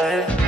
Bye.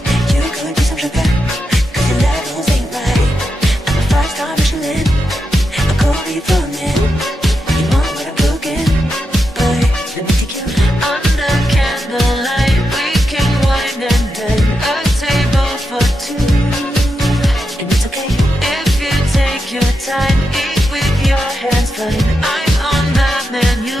your hands, but I'm on that menu.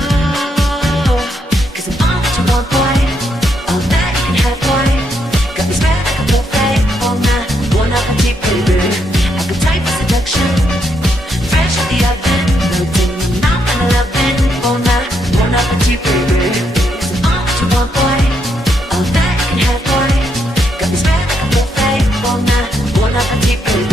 Cause I'm on what you want, boy.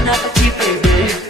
apaixonada te perder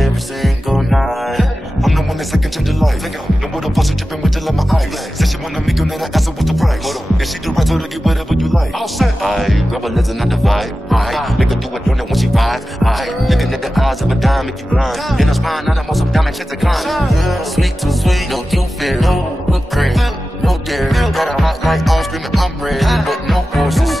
I can change your life. No more the water potion dripping with the my eyes. Relax. Said she wanna make you, then I ask her what's the price. Hold on. If she do right, so to get whatever you like. All set. I grab a lens not the vibe. I uh-huh. nigga do it when it when she rides. I looking at the eyes of a dime, make you blind. In her spine, I'm on some diamond shit to climb. Yeah. Sweet too sweet, no you feel no whipped cream, no dare. Got a hot light on, screaming I'm red, but no horses.